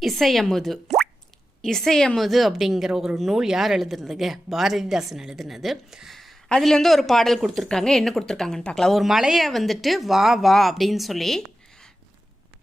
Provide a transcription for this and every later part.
இசையமுது. இசையமுது அப்படிங்கிற ஒரு நூல் யார் எழுதுனதுங்க? பாரதிதாசன் எழுதுனது. அதில் வந்து ஒரு பாடல் கொடுத்துருக்காங்க. என்ன கொடுத்துருக்காங்கன்னு பார்க்கலாம். ஒரு மலையை வந்துட்டு வா வா அப்படின்னு சொல்லி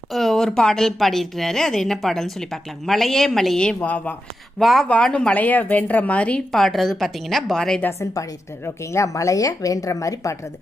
ஒரு பாடல் பாடியிருக்கிறாரு. அது என்ன பாடல்னு சொல்லி பார்க்கலாம். மலையே மலையே வா வா. வா வான்னு மலையை வேண்டுற மாதிரி பாடுறது பார்த்தீங்கன்னா பாரதிதாசன் பாடியிருக்காரு ஓகேங்களா? மலையை வேண்டுற மாதிரி பாடுறது.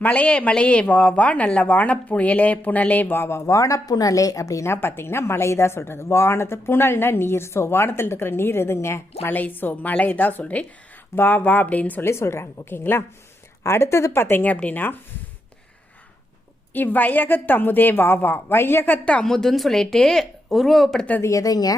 மலையே மலையே வா வா நல்ல வானப்புயலே புனலே வா வா வானப்புணலே அப்படின்னா பார்த்தீங்கன்னா மலை தான் சொல்கிறது வானத்து புனல்னா நீர். ஸோ வானத்தில் இருக்கிற நீர் எதுங்க? மலை. ஸோ மலை தான் சொல்கிறேன் வா வா அப்படின்னு சொல்லி சொல்கிறாங்க ஓகேங்களா? அடுத்தது பார்த்தீங்க அப்படின்னா இவ்வையகத்து அமுதே வா வா. வையகத்து அமுதுன்னு சொல்லிட்டு உருவப்படுத்துறது எதைங்க?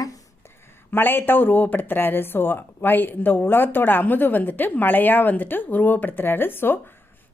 மலையைத்தான் உருவப்படுத்துகிறாரு ஸோ வை இந்த உலகத்தோட அமுது வந்துட்டு மலையாக வந்துட்டு உருவப்படுத்துகிறாரு ஸோ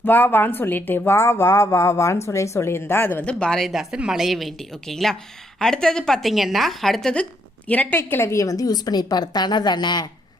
வா வான்னு சொல்லிட்டு வா வா வா வான்னு சொல்லி சொல்லியிருந்தா அது வந்து பாரதிதாசன் மலைய வேண்டி ஓகேங்களா? அடுத்தது பார்த்தீங்கன்னா அடுத்தது இரட்டை கிளவியை வந்து யூஸ் பண்ணியிருப்பார். தனதன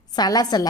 சலசல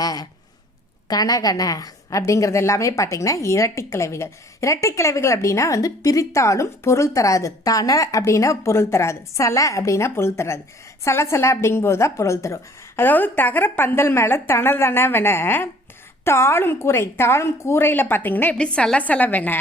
கனகன அப்படிங்கிறது எல்லாமே பார்த்தீங்கன்னா இரட்டை கிளவிகள். இரட்டை கிளவிகள் அப்படின்னா வந்து பிரித்தாலும் பொருள் தராது. தன அப்படின்னா பொருள் தராது. சல அப்படின்னா பொருள் தராது. சலசல அப்படிங்கும்போது தான் பொருள் தரும். அதாவது தகர பந்தல் மேலே தனதனவென தாளும் கூரை தாளும் கூரையில் பார்த்தீங்கன்னா இப்படி சலசலவென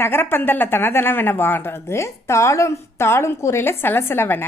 தகரப்பந்தலில் தனதனவென வாழ்றது. தாளும் தாளும் கூரையில் சலசலவென.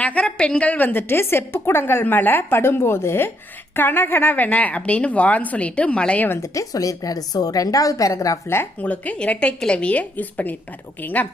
நகர பெண்கள் வந்துட்டு செப்பு குடங்கள் மேலே படும்போது கனகனவென அப்படின்னு வான்னு சொல்லிட்டு மலையை வந்துட்டு சொல்லியிருக்காரு ஸோ ரெண்டாவது பேராகிராஃபில் உங்களுக்கு இரட்டை கிளவியை யூஸ் பண்ணியிருப்பார். ஓகேங்களா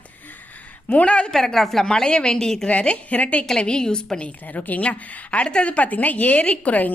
மூணாவது பேராகிராஃபில் மலையை வேண்டியிருக்கிறாரு இரட்டை கிளவியை யூஸ் பண்ணியிருக்கிறாரு. ஓகேங்களா அடுத்தது பார்த்திங்கன்னா ஏரி குறை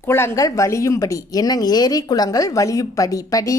குளங்கள் வலியும்படி என்னங்க? ஏரி குளங்கள் வலியும்படி படி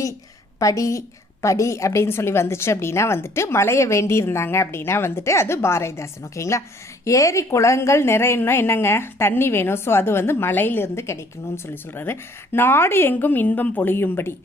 படி படி அப்படின்னு சொல்லி வந்துச்சு அப்படின்னா வந்துட்டு மலையை வேண்டியிருந்தாங்க அப்படின்னா வந்துட்டு அது பாரதிதாசன் ஓகேங்களா? ஏரி குளங்கள் நிறையணும் என்னங்க? தண்ணி வேணும். ஸோ அது வந்து மலையிலேருந்து கிடைக்கணும்னு சொல்லி சொல்கிறாரு நாடு எங்கும் இன்பம் பொழியும்படி.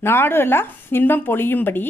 நாடு எல்லாம் இன்பம் பொழியும்படி.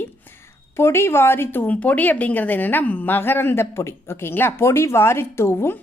பொடி வாரி தூவும். பொடி அப்படிங்கிறது என்னென்னா மகரந்த பொடி ஓகேங்களா? பொடி வாரி தூவும்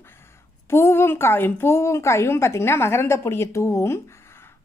பூவும் காயும் பூவும் காயும் பார்த்திங்கன்னா மகரந்த பொடியை தூவும்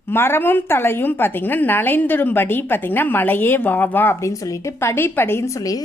மரமும் தலையும் பார்த்திங்கன்னா நனைந்திடும்படி பார்த்திங்கன்னா மலையே வா வா அப்படின்னு சொல்லிட்டு படி படின்னு சொல்லி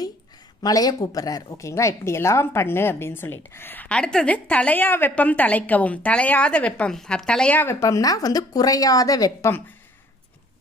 மலையை கூப்பிட்றாரு. ஓகேங்களா? இப்படியெல்லாம் பண்ணு அப்படின்னு சொல்லிட்டு. அடுத்தது தலையா வெப்பம் தலைக்கவும். தலையாத வெப்பம். தலையா வெப்பம்னா வந்து குறையாத வெப்பம்.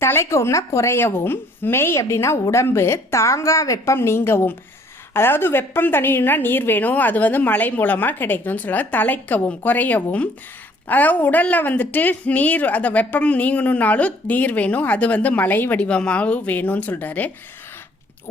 தலைக்கவும்னா குறையவும். மெய் அப்படின்னா உடம்பு. தாங்கா வெப்பம் நீங்கவும். அதாவது வெப்பம் தனியும்னா நீர் வேணும். அது வந்து மழை மூலமாக கிடைக்கும்னு சொல்ல தலைக்கவும் குறையவும். அதாவது உடலில் வந்துட்டு நீர் அதை வெப்பம் நீங்கணுன்னாலும் நீர் வேணும். அது வந்து மழை வடிவமாக வேணும்னு சொல்கிறாரு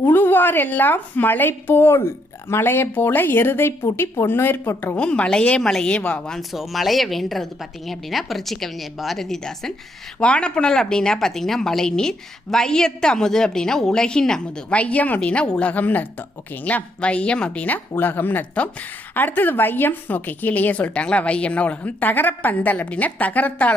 உழுவார் எல்லாம் மலை போல் மலையை போல எருதை பூட்டி பொன்னுயிர் போற்றவும் மலையே மலையே வாவான் ஸோ மலையை வேண்டுறது பார்த்தீங்க அப்படின்னா புரட்சி கவிஞர் பாரதிதாசன். வானப்புணல் அப்படின்னா பார்த்தீங்கன்னா மழை நீர் வையத்து அமுது அப்படின்னா உலகின் அமுது. வையம் அப்படின்னா உலகம்னு அர்த்தம். ஓகேங்களா? வையம் அப்படின்னா உலகம்னு அர்த்தம். அடுத்தது வையம். ஓகே கீழேயே சொல்லிட்டாங்களா? வையம்னா உலகம். தகரப்பந்தல் அப்படின்னா தகரத்தால்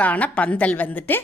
ஆன பந்தல் வந்துட்டு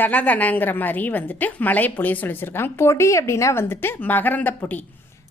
தனதனங்கிற மாதிரி வந்துட்டு மலையை பொழிய சொல்லி வச்சுருக்காங்க பொடி அப்படின்னா வந்துட்டு மகரந்த பொடி.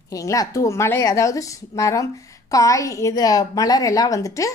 சரிங்களா தூ மலை அதாவது மரம் காய் இது மலர் எல்லாம் வந்துட்டு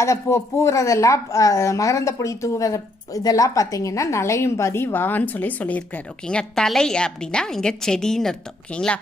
அதை பூ பூவுறதெல்லாம் மகரந்த பொடி தூவுற இதெல்லாம் பார்த்தீங்கன்னா நலையும்பதி வான்னு சொல்லி சொல்லியிருக்காரு. ஓகேங்களா? தலை அப்படின்னா இங்கே செடின்னு அர்த்தம். ஓகேங்களா?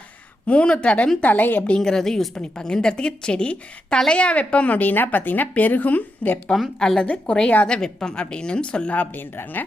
மூணு தடம் தலை அப்படிங்கிறது யூஸ் பண்ணிப்பாங்க. இந்த இடத்துக்கு செடி தலையா வெப்பம் அப்படின்னா பார்த்திங்கன்னா பெருகும் வெப்பம் அல்லது குறையாத வெப்பம் அப்படின்னு சொல்லலாம் அப்படின்றாங்க.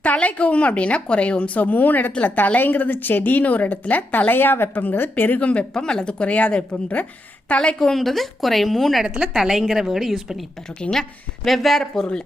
தலைக்கவும் அப்படின்னா குறையும் ஸோ மூணு இடத்துல தலைங்கிறது செடின்னு ஒரு இடத்துல தலையா வெப்பம்ங்கிறது பெருகும் வெப்பம் அல்லது குறையாத வெப்பம்ன்ற தலைக்கவும்ன்றது குறையும். மூணு இடத்துல தலைங்கிற வேர்டு யூஸ் பண்ணியிருப்பார் ஓகேங்களா வெவ்வேறு பொருளில்.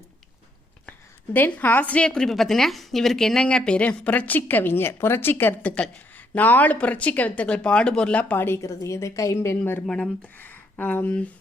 தென் ஆசிரியர் குறிப்பு பார்த்தீங்கன்னா இவருக்கு என்னங்க பேர்? புரட்சி கவிஞர் புரட்சி கருத்துக்கள். நாலு புரட்சி கருத்துக்கள் பாடுபொருளாக பாடிக்கிறது எது? கைம்பெண் மறுமணம்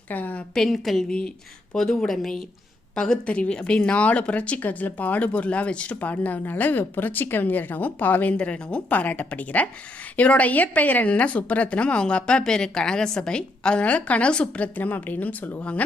க- பெண் கல்வி பொது உடைமை பகுத்தறிவு அப்படி நாலு புரட்சி கருத்தில் பாடுபொருளாக வச்சுட்டு பாடினதுனால இவர் புரட்சி கவிஞரனவும் பாவேந்திரனவும் பாராட்டப்படுகிறார். இவரோட இயற்பெயர் என்னென்னா சுப்ரத்னம் அவங்க அப்பா பேர் கனகசபை. அதனால கனக சுப்ரத்னம் அப்படின்னு சொல்லுவாங்க.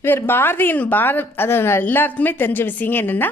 இவர் பாரதியின் பார அது எல்லாருக்குமே தெரிஞ்ச விஷயங்க என்னென்னா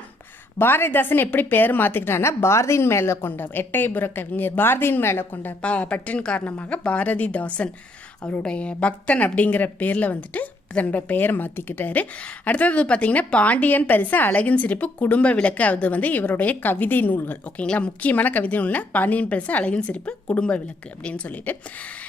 பாரதிதாசன் எப்படி பேர் மாற்றிக்கிட்டான்னா பாரதியின் மேலே கொண்ட எட்டயபுர கவிஞர் பாரதியின் மேலே கொண்ட ப பற்றின் காரணமாக பாரதிதாசன் அவருடைய பக்தன் அப்படிங்கிற பேரில் வந்துட்டு தன்னோட பெயரை மாற்றிக்கிட்டாரு அடுத்தது பார்த்தீங்கன்னா பாண்டியன் பரிசு அழகின் சிரிப்பு குடும்ப விளக்கு அது வந்து இவருடைய கவிதை நூல்கள். ஓகேங்களா? முக்கியமான கவிதை நூல்னா பாண்டியன் பரிசு அழகின் சிரிப்பு குடும்ப விளக்கு அப்படின்னு சொல்லிட்டு.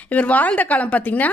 இவர் வாழ்ந்த காலம் பார்த்தீங்கன்னா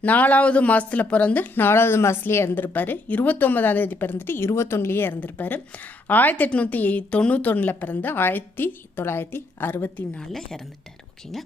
நாலாவது மாதத்தில் பிறந்து நாலாவது மாதத்துலேயே இறந்துருப்பார். இருபத்தொம்பதாம் தேதி பிறந்துட்டு இருபத்தொன்னுலேயே இறந்துருப்பார். ஆயிரத்தி எட்நூற்றி தொண்ணூத்தொன்னில் பிறந்து ஆயிரத்தி தொள்ளாயிரத்தி அறுபத்தி நாலில் இறந்துட்டார். ஓகேங்களா?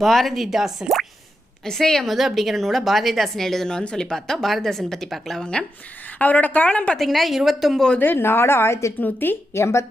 பாரதிதாசன். இசையமுது அப்படிங்கிற நூலை பாரதிதாசன் எழுதணும்னு சொல்லி பார்த்தோம். பாரதிதாசன் பற்றி பார்க்கலாம் அவங்க அவரோட காலம் பார்த்தீங்கன்னா இருபத்தொம்போது நாலு ஆயிரத்தி எட்நூற்றி எண்பத்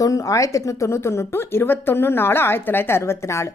தொன் ஆயிரத்தி எட்நூற்றி தொண்ணூத்தொன்று டு இருபத்தொன்று நாலு ஆயிரத்தி தொள்ளாயிரத்தி அறுபத்தி நாலு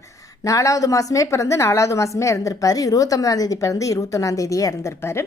நாலாவது மாதமே பிறந்து நாலாவது மாதமே இறந்திருப்பார். இருபத்தொம்பதாம் தேதி பிறந்து இருபத்தொன்னாம் தேதியே இறந்திருப்பார்.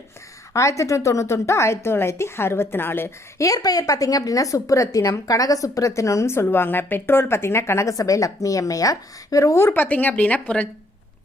ஆயிரத்தி எட்நூற்றி தொண்ணூத்தொன்று டு ஆயிரத்தி தொள்ளாயிரத்தி அறுபத்தி நாலு இயற்பெயர் பார்த்தீங்க அப்படின்னா சுப்புரத்தினம் கனக சுப்புரத்தினம்னு சொல்லுவாங்க. பெற்றோர் பார்த்தீங்கன்னா கனகசபை லக்ஷ்மி அம்மையார். இவர் ஊர் பார்த்தீங்க அப்படின்னா புர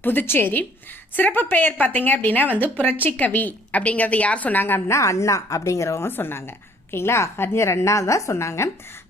புதுச்சேரி. சிறப்பு பெயர் பார்த்தீங்க அப்படின்னா வந்து புரட்சி கவி அப்படிங்கிறது யார் சொன்னாங்க அப்படின்னா அண்ணா அப்படிங்கிறவங்க சொன்னாங்க. ஓகேங்களா? அறிஞர் அண்ணா தான் சொன்னாங்க.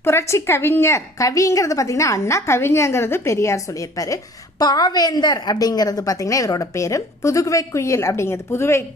புரட்சி கவிஞர் கவிங்கிறது பார்த்தீங்கன்னா அண்ணா கவிஞங்கிறது பெரியார் சொல்லியிருப்பார். பாவேந்தர் அப்படிங்கிறது பார்த்தீங்கன்னா இவரோட பேர். புதுவை குயில் அப்படிங்கிறது புதுவை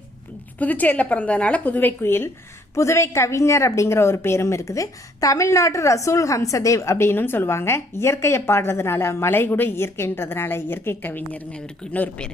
புதுச்சேரியில் பிறந்ததுனால புதுவை குயில். புதுவை கவிஞர் அப்படிங்கிற ஒரு பேரும் இருக்குது. தமிழ்நாட்டு ரசூல் ஹம்சதேவ் அப்படின்னு சொல்லுவாங்க. இயற்கையை பாடுறதுனால மலை கூட இயற்கைன்றதுனால இயற்கை கவிஞருங்க இவருக்கு இன்னொரு பேர்.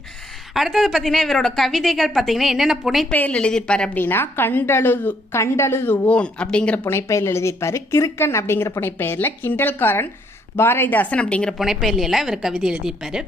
அடுத்தது பார்த்தீங்கன்னா இவரோட கவிதைகள் பார்த்தீங்கன்னா என்னென்ன புனைப்பெயர் எழுதியிருப்பார் அப்படின்னா கண்டழுது கண்டழுது ஓன் அப்படிங்கிற புனைப்பெயர் எழுதியிருப்பார். கிறுக்கன் அப்படிங்கிற புனைப்பெயரில் கிண்டல்காரன் பாரதிதாசன் அப்படிங்கிற புனைப்பெயர்லாம் இவர் கவிதை எழுதியிருப்பார்.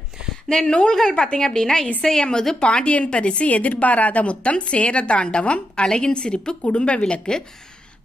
தென் நூல்கள் பார்த்திங்க அப்படின்னா இசையமது பாண்டியன் பரிசு எதிர்பாராத முத்தம் சேரதாண்டவம் அழகின் சிரிப்பு குடும்ப விளக்கு.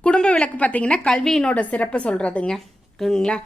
குடும்ப விளக்கு பார்த்தீங்கன்னா கல்வியினோட சிறப்பு சொல்கிறதுங்க ஓகேங்களா?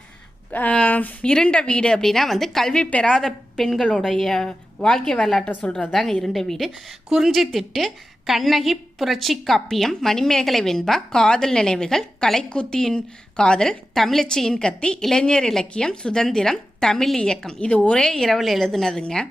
இருண்ட வீடு அப்படின்னா வந்து கல்வி பெறாத பெண்களுடைய வாழ்க்கை வரலாற்றை சொல்கிறது தாங்க இருண்ட வீடு. குறிஞ்சி திட்டு கண்ணகி புரட்சி காப்பியம் மணிமேகலை வெண்பா காதல் நினைவுகள் கலைக்கூத்தியின் காதல் தமிழச்சியின் கத்தி இளைஞர் இலக்கியம் சுதந்திரம் தமிழ் இயக்கம். இது ஒரே இரவில் எழுதுனதுங்க.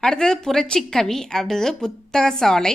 அடுத்தது புரட்சி கவி அடுத்தது புத்தக சாலை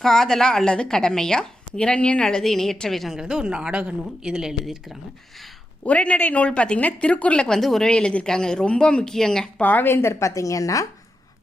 காதலா அல்லது கடமையா? இரண்யன் அல்லது இணையற்றவர்கிறது ஒரு நாடக நூல் இதில் எழுதியிருக்கிறாங்க. உரைநடை நூல் பார்த்திங்கன்னா திருக்குறளுக்கு வந்து உரை எழுதியிருக்காங்க. ரொம்ப முக்கியங்க. பாவேந்தர் பார்த்திங்கன்னா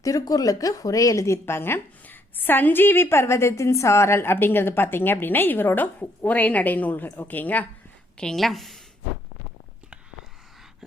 திருக்குறளுக்கு உரை எழுதியிருப்பாங்க. சஞ்சீவி பர்வதத்தின் சாரல் அப்படிங்கிறது பார்த்தீங்க அப்படின்னா இவரோட உரைநடை நூல்கள் ஓகேங்களா ஓகேங்களா?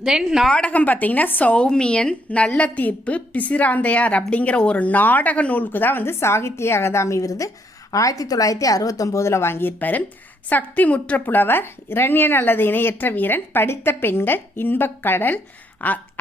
தென் நாடகம் பார்த்தீங்கன்னா சௌமியன் நல்ல தீர்ப்பு பிசிராந்தையார் அப்படிங்கிற ஒரு நாடக நூலுக்கு தான் வந்து சாகித்ய அகாதமி விருது ஆயிரத்தி தொள்ளாயிரத்தி அறுபத்தொம்போதில் வாங்கியிருப்பார். சக்தி முற்ற புலவர் இரண்யன் அல்லது இணையற்ற வீரன் படித்த பெண்கள் இன்பக்கடல்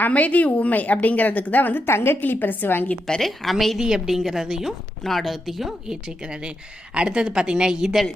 அமைதி ஊமை அப்படிங்கிறதுக்கு தான் வந்து தங்கக்கிளி பரிசு வாங்கியிருப்பார். அமைதி அப்படிங்கிறதையும் நாடகத்தையும் ஏற்றிருக்கிறாரு. அடுத்தது பார்த்திங்கன்னா இதழ்.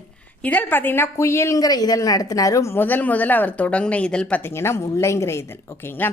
இதழ் பார்த்தீங்கன்னா குயில்ங்கிற இதழ் நடத்தினார். முதல் முதல்ல அவர் தொடங்கின இதழ் பார்த்தீங்கன்னா முல்லைங்கிற இதழ். ஓகேங்களா?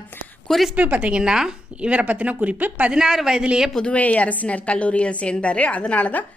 குறிப்பு பார்த்தீங்கன்னா இவரை பற்றின குறிப்பு. பதினாறு வயதிலேயே புதுவை அரசினர் கல்லூரியில் சேர்ந்தார். அதனால தான்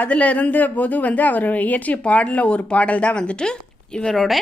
அதில் இருந்த போது வந்து அவர் இயற்றிய பாடலில் ஒரு பாடல் தான் வந்துட்டு இவரோட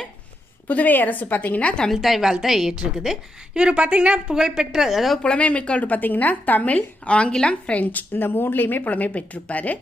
புதுவை அரசு பார்த்தீங்கன்னா தமிழ்தாய் வாழ்த்தை ஏற்றிருக்குது. இவர் பார்த்தீங்கன்னா புகழ்பெற்ற அதாவது புலமை மிக்கவர் பார்த்திங்கன்னா தமிழ் ஆங்கிலம் ஃப்ரெஞ்சு இந்த மூணுலேயுமே புலமை பெற்றிருப்பார்.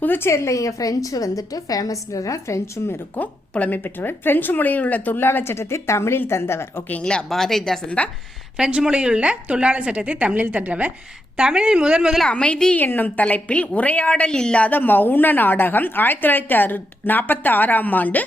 புதுச்சேரியில் ஃப்ரெஞ்சு வந்துட்டு ஃபேமஸ்ன்றதுனால ஃப்ரெஞ்சும் இருக்கும் புலமை பெற்றவர். ஃப்ரெஞ்சு மொழியில் உள்ள தொழிலாளர் சட்டத்தை தமிழில் தந்தவர் ஓகேங்களா? பாரதிதாசன் தான். ஃப்ரெஞ்சு மொழியில் உள்ள தொழிலாளர் சட்டத்தை தமிழில் தந்தவர். தமிழில் முதன் முதல் அமைதி என்னும் தலைப்பில் உரையாடல் இல்லாத மௌன நாடகம் ஆயிரத்தி தொள்ளாயிரத்தி அறு நாற்பத்தி ஆறாம் ஆண்டு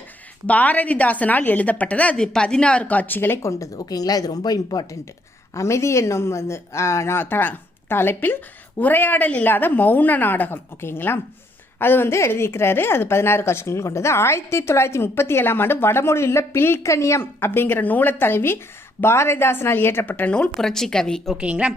பாரதிதாசனால் எழுதப்பட்டது. அது பதினாறு காட்சிகளை கொண்டது. ஓகேங்களா? இது ரொம்ப இம்பார்ட்டண்ட்டு அமைதி என்னும் வந்து தலைப்பில் உரையாடல் இல்லாத மௌன நாடகம். ஓகேங்களா? அது வந்து எழுதியிருக்கிறாரு. அது பதினாறு காட்சிகள் கொண்டது. ஆயிரத்தி தொள்ளாயிரத்தி முப்பத்தி ஏழாம் ஆண்டு வடமொழியில் பில்கனியம் அப்படிங்கிற நூலை தழுவி பாரதிதாசனால் இயற்றப்பட்ட நூல் புரட்சி கவி. ஓகேங்களா?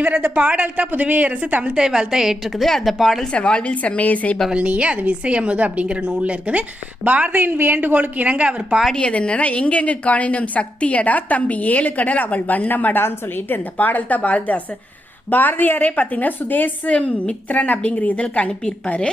இவரது பாடல் தான் புதுவை அரசு தமிழ் தேவால் தான் ஏற்றுக்குது அந்த பாடல் வாழ்வில் செம்மையை செய்பவள் நீயே அது விசையமுது அப்படிங்கிற நூலில் இருக்குது. பாரதியின் வேண்டுகோளுக்கு இணங்க அவர் பாடியது என்னன்னா எங்கெங்கு காணினும் சக்தியடா தம்பி ஏழு கடல் அவள் வண்ணமடான்னு சொல்லிட்டு இந்த பாடல் தான் பாரதிதாசன் பாரதியாரே பார்த்தீங்கன்னா சுதேச மித்ரன் அப்படிங்கிற இதழுக்கு அனுப்பியிருப்பாரு.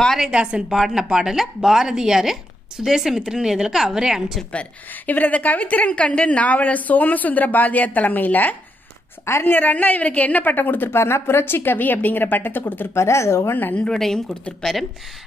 பாரதிதாசன் பாடின பாடலை பாரதியார் சுதேசமித்ரன் இதழுக்கு அவரே அனுப்பிச்சிருப்பார். இவரது கவித்திறன் கண்டு நாவலர் சோமசுந்தர பாரதியார் தலைமையில் அறிஞர் அண்ணா இவருக்கு என்ன பட்டம் கொடுத்துருப்பாருனா புரட்சி கவி அப்படிங்கிற பட்டத்தை கொடுத்துருப்பாரு. அது ரொம்ப நன்றுடையும் கொடுத்துருப்பாரு.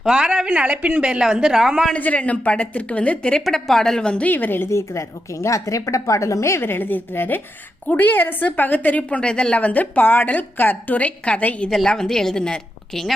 வாராவின் அழைப்பின் பேரில் வந்து ராமானுஜர் என்னும் படத்திற்கு வந்து திரைப்பட பாடல் வந்து இவர் எழுதியிருக்கிறார். ஓகேங்களா? திரைப்பட பாடலுமே இவர் எழுதியிருக்கிறாரு. குடியரசு பகுத்தறிவு போன்ற இதெல்லாம் வந்து பாடல் கட்டுரை கதை இதெல்லாம் வந்து எழுதினார். ஓகேங்க.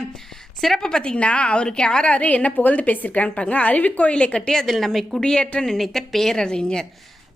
சிறப்பு பார்த்தீங்கன்னா அவருக்கு யார் யார் என்ன புகழ்ந்து பேசியிருக்காங்க பாருங்க. அருவிக்கோயிலை கட்டி அதில் நம்மை குடியேற்ற நினைத்த பேரறிஞர்.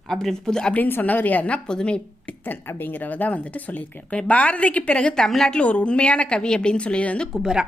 அப்படி புது அப்படின்னு சொன்னவர் யாருன்னா புதுமை பித்தன் அப்படிங்கிறவர் தான் வந்துட்டு சொல்லியிருக்காரு. பாரதிக்கு பிறகு தமிழ்நாட்டில் ஒரு உண்மையான கவி அப்படின்னு சொல்லியது வந்து குபரா.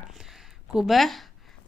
குப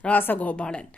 ராசகோபாலன்.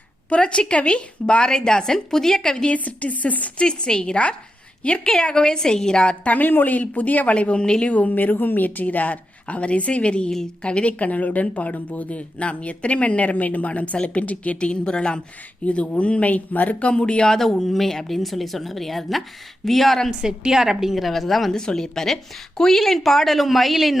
புரட்சிக்கவி பாரதிதாசன் புதிய கவிதையை சிருஷ்டி சிருஷ்டி செய்கிறார் இயற்கையாகவே செய்கிறார் தமிழ் மொழியில் புதிய வளைவும் நெளிவும் மெருகும் ஏற்றுகிறார். அவர் இசைவெறியில் கவிதை கனலுடன் பாடும்போது நாம் எத்தனை மணி நேரம் வேண்டுமானம் சலப்பின்றி கேட்டு இன்புறலாம். இது உண்மை மறுக்க முடியாத உண்மை அப்படின்னு சொல்லி சொன்னவர் யாருன்னா விஆர்எம் செட்டியார் அப்படிங்கிறவர் தான் வந்து சொல்லியிருப்பாரு. குயிலின் பாடலும் மயிலின்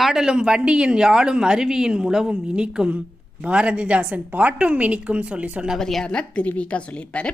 நாடலும் வண்டியின் யாழும் அருவியின் முழவும் இனிக்கும். பாரதிதாசன் பாட்டும் இனிக்கும் சொல்லி சொன்னவர் யாருன்னா திருவிக்கா சொல்லியிருப்பாரு.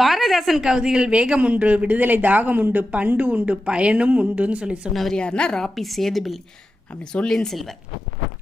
பாரதிதாசன் கவிதையில் வேகம் உண்டு விடுதலை தாகம் உண்டு பண்டு உண்டு பயனும் உண்டுன்னு சொல்லி சொன்னவர் யாருன்னா ராபி சேதுபிள்ளை அப்படி சொல்லின் செல்வர்.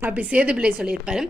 அப்படி சேதுபிள்ளை சொல்லியிருப்பாரு.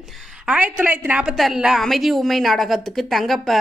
ஆயிரத்தி தொள்ளாயிரத்தி நாற்பத்தாறில் அமைதி உமை நாடகத்துக்கு தங்க ப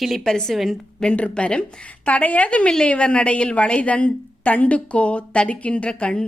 கிளி பரிசு வென் வென்றிருப்பார். தடையேதும் இல்லை இவர் நடையில் வலைதன் தண்டுக்கோ தடுக்கின்ற கண்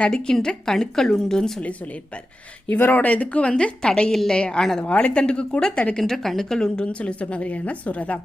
தடுக்கின்ற கணுக்கள் உண்டுன்னு சொல்லி சொல்லியிருப்பார். இவரோட இதுக்கு வந்து தடையில்லை ஆனால் வாழைத்தண்டுக்கு கூட தடுக்கின்ற கணுக்கள் உண்டுன்னு சொல்லி சொன்னவர் என்ன சுரதா.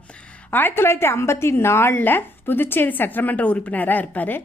ஆயிரத்தி தொள்ளாயிரத்தி ஐம்பத்தி நாலில் புதுச்சேரி சட்டமன்ற உறுப்பினராக இருப்பார்.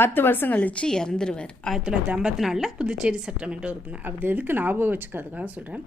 பத்து வருஷம் கழிச்சு இறந்துருவார். ஆயிரத்தி தொள்ளாயிரத்தி ஐம்பத்தி நாலில் புதுச்சேரி சட்டமன்ற உறுப்பினர். அது எதுக்கு ஞாபகம் வச்சுக்கிறதுக்காக சொல்கிறேன்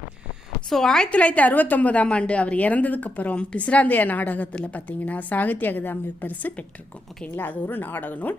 ஸோ ஆயிரத்தி தொள்ளாயிரத்தி அறுபத்தொம்போதாம் ஆண்டு அவர் இறந்ததுக்கப்புறம் பிசிராந்தைய நாடகத்தில் பார்த்தீங்கன்னா சாகித்ய அகதாமி பரிசு பெற்றிருக்கும். ஓகேங்களா? அது ஒரு நாடக நூல்.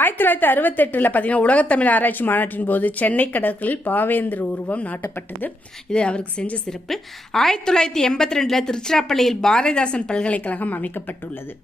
ஆயிரத்தி தொள்ளாயிரத்தி அறுபத்தெட்டில் பார்த்தீங்கன்னா உலகத்தமிழ் ஆராய்ச்சி மாநாட்டின் போது சென்னை கடற்கரில் பாவேந்திர உருவம் நாட்டப்பட்டது. இது அவருக்கு செஞ்ச சிறப்பு. ஆயிரத்தி தொள்ளாயிரத்தி எண்பத்தி ரெண்டில் திருச்சிராப்பள்ளியில் பாரதிதாசன் பல்கலைக்கழகம் அமைக்கப்பட்டுள்ளது.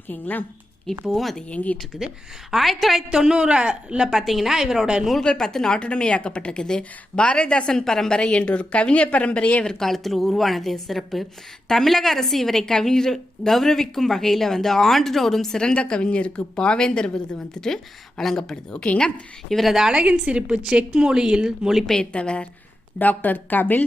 ஓகேங்களா? இப்போவும் அது இயங்கிட்டு இருக்குது ஆயிரத்தி தொள்ளாயிரத்தி தொண்ணூறில் பார்த்தீங்கன்னா இவரோட நூல்கள் பார்த்து நாட்டுடைமையாக்கப்பட்டிருக்குது. பாரதிதாசன் பரம்பரை என்ற ஒரு கவிஞர் பரம்பரையே இவர் காலத்தில் உருவானது சிறப்பு. தமிழக அரசு இவரை கவிஞர் கௌரவிக்கும் வகையில் வந்து ஆண்டுதோறும் சிறந்த கவிஞருக்கு பாவேந்தர் விருது வந்துட்டு வழங்கப்படுது. ஓகேங்க? இவரது அழகின் சிரிப்பு செக் மொழியில் மொழிபெயர்த்தவர் டாக்டர் கபில்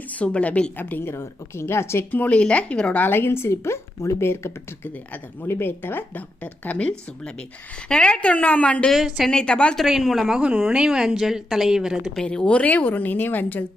சுபலபில் அப்படிங்கிறவர். ஓகேங்களா? செக் மொழியில் இவரோட அழகின் சிரிப்பு மொழிபெயர்க்கப்பட்டிருக்குது. அதை மொழிபெயர்த்தவர் டாக்டர் கபில் சுபலபில். ரெண்டாயிரத்தி ஒன்றாம் ஆண்டு சென்னை தபால் துறையின் மூலமாக ஒரு நினைவு அஞ்சல் தலை இவரது பெயர். ஒரே ஒரு நினைவு அஞ்சல்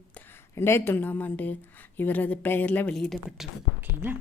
ரெண்டாயிரத்தி ஒன்றாம் ஆண்டு இவரது பெயரில் வெளியிடப்பட்டிருக்குது. ஓகேங்களா?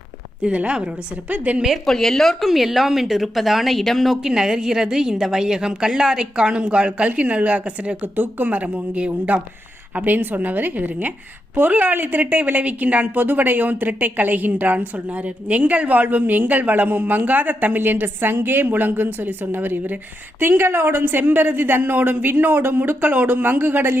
இதெல்லாம் அவரோட சிறப்பு. தென் மேற்கோள் எல்லோருக்கும் எல்லாம் என்று இருப்பதான இடம் நோக்கி நகர்கிறது இந்த வையகம். கல்லாரை காணும் கால் கல்கி நல்காக சிறருக்கு தூக்கும் மரம் அங்கே உண்டாம். அப்படின்னு சொன்னவர் இவருங்க. பொருளாளி திருட்டை விளைவிக்கின்றான் பொதுவடையோன் திருட்டை கலைகின்றான் சொன்னார். எங்கள் வாழ்வும் எங்கள் வளமும் மங்காத தமிழ் என்று சங்கே முழங்குன்னு சொல்லி சொன்னவர் இவர். திங்களோடும் செம்பருதி தன்னோடும் விண்ணோடும் முடுக்களோடும் மங்குகடல்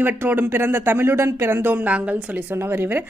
இவற்றோடும் பிறந்த தமிழுடன் பிறந்தோம் நாங்கள்னு சொல்லி சொன்னவர் இவர்.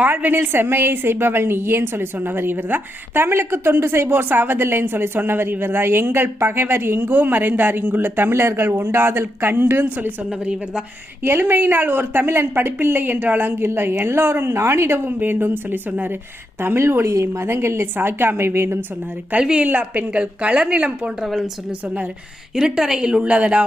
வாழ்வினில் செம்மையை செய்பவள் நீ ஏன்னு சொல்லி சொன்னவர் இவர் தான். தமிழுக்கு தொண்டு செய்வோர் சாவதில்லைன்னு சொல்லி சொன்னவர் இவர் தான். எங்கள் பகைவர் எங்கோ மறைந்தார். இங்குள்ள தமிழர்கள் ஒண்டாதல் கண்டுன்னு சொல்லி சொன்னவர் இவர் தான். எளிமையினால் ஒரு தமிழ் தமிழன் படிப்பில்லை என்றால் அங்கு இல்லை எல்லோரும் நானிடவும் வேண்டும் சொல்லி சொன்னார். தமிழ் ஒளியை மதங்களில் சாய்க்காமை வேண்டும் சொன்னார். கல்வியில்லா பெண்கள் கலர் நிலம் போன்றவள்னு சொல்லி சொன்னார். இருட்டறையில் உள்ளதடா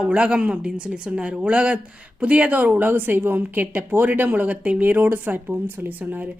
உலகம் அப்படின்னு சொல்லி சொன்னார். உலக புதியதோர் உலகு செய்வோம் கேட்ட போரிடம் உலகத்தை வேரோடு சாய்ப்போம் சொல்லி சொன்னார்.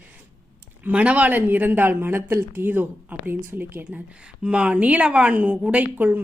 மணவாளன் இறந்தால் மனத்தில் தீதோ அப்படின்னு சொல்லி கேட்டார். மா நீலவான் உடைக்குள்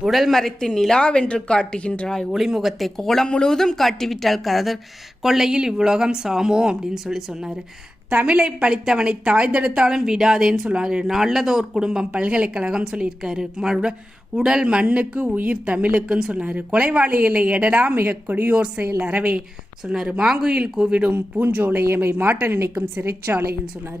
உடல் மறைத்து நிலாவென்று காட்டுகின்றாய். ஒளிமுகத்தை கோலம் முழுவதும் காட்டிவிட்டால் கதர் கொள்ளையில் இவ்வுலகம் சாமோ அப்படின்னு சொல்லி சொன்னார். தமிழை படித்தவனை தாய் தடுத்தாலும் விடாதேன்னு சொன்னார். நல்லதோர் குடும்பம் பல்கலைக்கழகம் சொல்லியிருக்காரு. உடல் மண்ணுக்கு உயிர் தமிழுக்குன்னு சொன்னார். கொலைவாளிகளை எடடா மிக கொடியோர் செயல் அறவே. சொன்னார். மாங்குயில் கூவிடும் பூஞ்சோலை எமை மாட்ட நினைக்கும் சிறைச்சாலைன்னு சொன்னார்.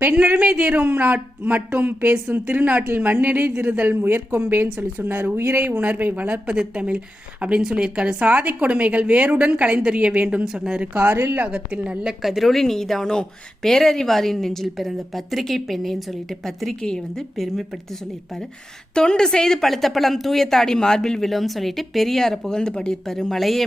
பெண்ணெழுமை தீரும் நாட் மட்டும் பேசும் திருநாட்டில் மண்ணிடை திருதல் முயற்கொம்பேன்னு சொல்லி சொன்னார். உயிரை உணர்வை வளர்ப்பது தமிழ் அப்படின்னு சொல்லியிருக்காரு. சாதி கொடுமைகள் வேருடன் கலைந்தெறிய வேண்டும் சொன்னார். காரில் அகத்தில் நல்ல கதிரொளி நீதானோ? பேரறிவாரின் நெஞ்சில் பிறந்த பத்திரிகை பெண்ணேன்னு சொல்லிட்டு பத்திரிகையை வந்து பெருமைப்படுத்தி சொல்லியிருப்பார். தொண்டு செய்து பழுத்த பழம் தூய தாடி மார்பில் விழும் சொல்லிட்டு பெரியாரை புகழ்ந்து பாடியிருப்பார். மலையே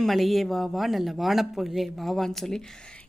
மலையே வா வா நல்ல வானப்பொழிலே பாவான்னு சொல்லி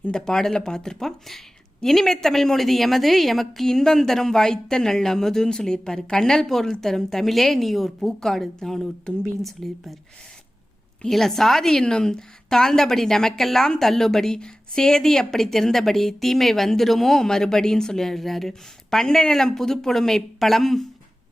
இந்த பாடலை பார்த்துருப்போம் இனிமை தமிழ் மொழிது எமது எமக்கு இன்பம் தரும் வாய்த்த நல்ல அமுதுன்னு சொல்லியிருப்பார். கண்ணல் பொருள் தரும் தமிழே நீ ஒரு பூக்காடு நான் ஒரு தும்பின்னு சொல்லியிருப்பார். இல சாதி என்னும் தாழ்ந்தபடி நமக்கெல்லாம் தள்ளுபடி சேதி அப்படி திறந்தபடி தீமை வந்துடுமோ மறுபடின்னு சொல்லிடுறாரு. பண்டை நிலம் புதுப்பொழுமை பழம்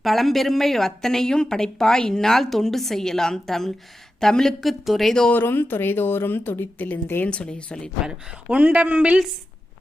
பழம்பெருமை அத்தனையும் படைப்பா இந்நாள் தொண்டு செய்யலாம் தமிழ். தமிழுக்கு துறைதோறும் துறைதோறும் துடித்தெழுந்தேன்னு சொல்லி சொல்லியிருப்பார் உண்டம்பில்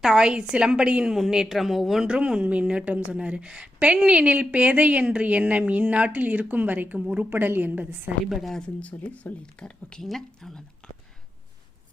தாய் சிலம்படியின் முன்னேற்றம் ஒவ்வொன்றும் உன் முன்னேற்றம் சொன்னார். பெண் எனில் பேதை என்று எண்ணம் இந்நாட்டில் இருக்கும் வரைக்கும் உருப்படல் என்பது சரிபடாதுன்னு சொல்லி சொல்லியிருக்காரு. ஓகேங்களா? அவ்வளோதான்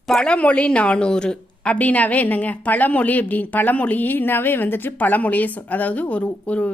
பழமொழி நானூறு அப்படின்னாவே என்னங்க? பழமொழி அப்படி பழமொழினாவே வந்துட்டு பழமொழியே சொல் அதாவது ஒரு ஒரு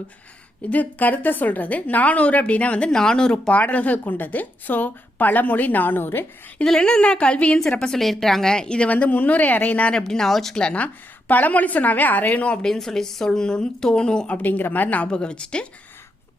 இது கருத்தை சொல்கிறது நானூறு அப்படின்னா வந்து நானூறு பாடல்கள் கொண்டது. ஸோ பழமொழி நானூறு. இதில் என்னென்ன கல்வியின் சிறப்பாக சொல்லியிருக்கிறாங்க? இது வந்து முன்னுரை அறையினார் அப்படின்னு ஆச்சுக்கலன்னா பழமொழி சொன்னாவே அறையணும் அப்படின்னு சொல்லி சொல்லணும்னு தோணும் அப்படிங்கிற மாதிரி ஞாபகம் வச்சுட்டு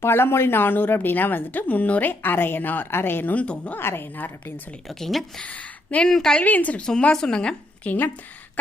பழமொழி நானூறு அப்படின்னா வந்துட்டு முன்னுரை அரையனார் அரையணும்னு தோணும் அரையனார் அப்படின்னு சொல்லிட்டு. ஓகேங்களா? தென் கல்வியின் சிறப்பு சும்மா சொன்னங்க. ஓகேங்களா?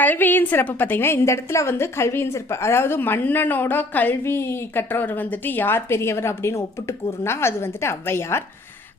கல்வியின் சிறப்பு பார்த்தீங்கன்னா இந்த இடத்துல வந்து கல்வியின் சிறப்பு. அதாவது மன்னனோட கல்வி கற்றவர் வந்துட்டு யார் பெரியவர் அப்படின்னு ஒப்பிட்டு கூறுனா அது வந்துட்டு ஔவையார்.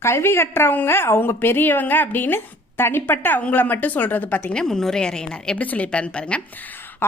கல்வி கற்றவங்க அவங்க பெரியவங்க அப்படின்னு தனிப்பட்ட அவங்கள மட்டும் சொல்கிறது பார்த்தீங்கன்னா முன்னுரை அறையினர் எப்படி சொல்லியிருப்பாருன்னு பாருங்கள்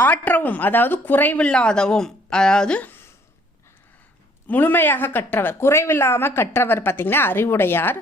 ஆற்றவும் அதாவது குறைவில்லாதவும் அதாவது முழுமையாக கற்றவர். குறைவில்லாமல் கற்றவர் பார்த்திங்கன்னா அறிவுடையார்.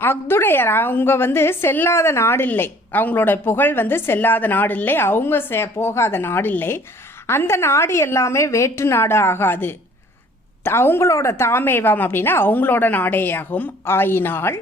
அக்துடையார் அவங்க வந்து செல்லாத நாடில்லை. அவங்களோட புகழ் வந்து செல்லாத நாடில்லை. அவங்க செ போகாத நாடில்லை. அந்த நாடு எல்லாமே வேற்று நாடு ஆகாது. அவங்களோட தாமேவாம் அப்படின்னா அவங்களோட நாடேயாகும் ஆயினால்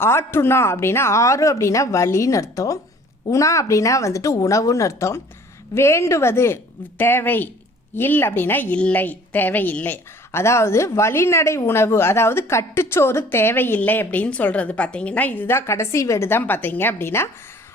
ஆற்றுனா அப்படின்னா ஆறு அப்படின்னா வழின்னு அர்த்தம். உணா அப்படின்னா வந்துட்டு உணவுன்னு அர்த்தம். வேண்டுவது தேவை. இல் அப்படின்னா இல்லை தேவை இல்லை அதாவது வழிநடை உணவு அதாவது கட்டுச்சோறு தேவையில்லை அப்படின்னு சொல்கிறது பார்த்தீங்கன்னா இதுதான் கடைசி வீடு தான் பார்த்தீங்க அப்படின்னா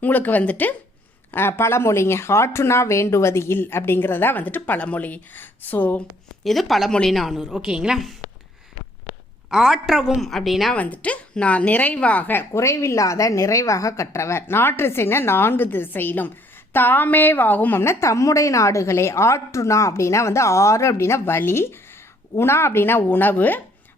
உங்களுக்கு வந்துட்டு பழமொழிங்க. ஆற்றுனா வேண்டுவது இல் அப்படிங்கிறதா வந்துட்டு பழமொழி. ஸோ இது பழமொழி நானூறு. ஓகேங்களா? ஆற்றவும் அப்படின்னா வந்துட்டு நான் நிறைவாக குறைவில்லாத நிறைவாக கற்றவர். நாற்று நான்கு திசையிலும். தாமேவாகும் அப்படின்னா தம்முடைய நாடுகளே ஆற்றுனா அப்படின்னா வந்து ஆறு அப்படின்னா வழி. உணா அப்படின்னா உணவு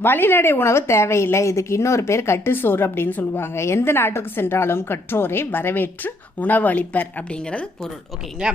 வழிநடை உணவு தேவையில்லை. இதுக்கு இன்னொரு பேர் கட்டுசோறு அப்படின்னு சொல்லுவாங்க. எந்த நாட்டுக்கு சென்றாலும் கற்றோரை வரவேற்று உணவு அளிப்பர் அப்படிங்கிறது பொருள். ஓகேங்களா?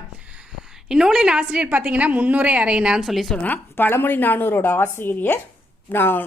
இந்நூலின் ஆசிரியர் பார்த்தீங்கன்னா முன்னுரை அறையினான்னு சொல்லி சொல்கிறோம் பழமொழி நானூரோட ஆசிரியர் நான்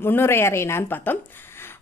முன்னுரை அறையினான்னு பார்த்தோம்.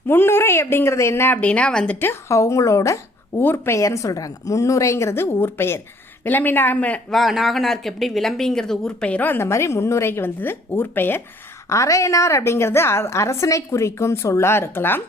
முன்னுரை அப்படிங்கிறது என்ன அப்படின்னா வந்துட்டு அவங்களோட ஊர் பெயர்னு சொல்கிறாங்க முன்னுரைங்கிறது ஊர் பெயர். விளம்பி நாம வா நாகனாருக்கு எப்படி விளம்பிங்கிறது ஊர் பெயரோ அந்த மாதிரி முன்னுரைக்கு வந்தது ஊர் பெயர். அரையனார் அப்படிங்கிறது அரசனை குறிக்கும் சொல்லாக இருக்கலாம்.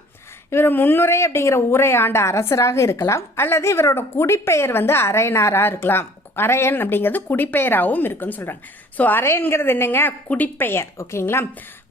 இவர் முன்னுரை அப்படிங்கிற ஊரை ஆண்ட அரசராக இருக்கலாம். அல்லது இவரோட குடிப்பெயர் வந்து அரையனாராக இருக்கலாம். அரையன் அப்படிங்கிறது குடிப்பெயராகவும் இருக்குன்னு சொல்கிறாங்க ஸோ அரையன்கிறது என்னங்க? குடிப்பெயர் ஓகேங்களா?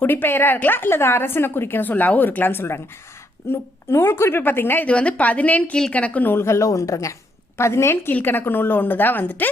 குடிப்பெயராக இருக்கலாம் அல்லது அரசனை குறிக்கிற சொல்லாகவும் இருக்கலாம்னு சொல்கிறாங்க நூல் குறிப்பு பார்த்தீங்கன்னா இது வந்து பதினேழு கீழ்கணக்கு நூல்களில் ஒன்றுங்க. பதினேழு கீழ்கணக்கு நூலில் ஒன்று தான் வந்துட்டு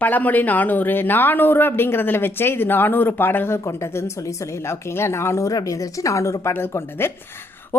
பழமொழி நானூறு. நானூறு அப்படிங்கிறதுல வச்சே இது நானூறு பாடல்கள் கொண்டதுன்னு சொல்லி சொல்லிடலாம். ஓகேங்களா? நானூறு அப்படிங்கிறத வச்சு நானூறு பாடல் கொண்டது.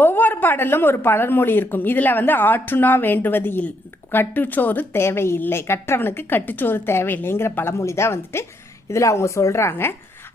ஒவ்வொரு பாடலும் ஒரு பழமொழி இருக்கும். இதில் வந்து ஆற்றுனா வேண்டுவது இல் கட்டுச்சோறு தேவையில்லை. கற்றவனுக்கு கட்டுச்சோறு தேவையில்லைங்கிற பழமொழி தான் வந்துட்டு இதில் அவங்க சொல்கிறாங்க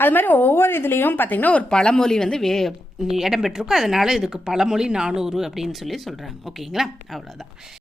அது மாதிரி ஒவ்வொரு இதுலேயும் பார்த்தீங்கன்னா ஒரு பழமொழி வந்து வே இடம்பெற்றிருக்கும் அதனால் இதுக்கு பழமொழி நானூறு அப்படின்னு சொல்லி சொல்கிறாங்க ஓகேங்களா? அவ்வளோதான்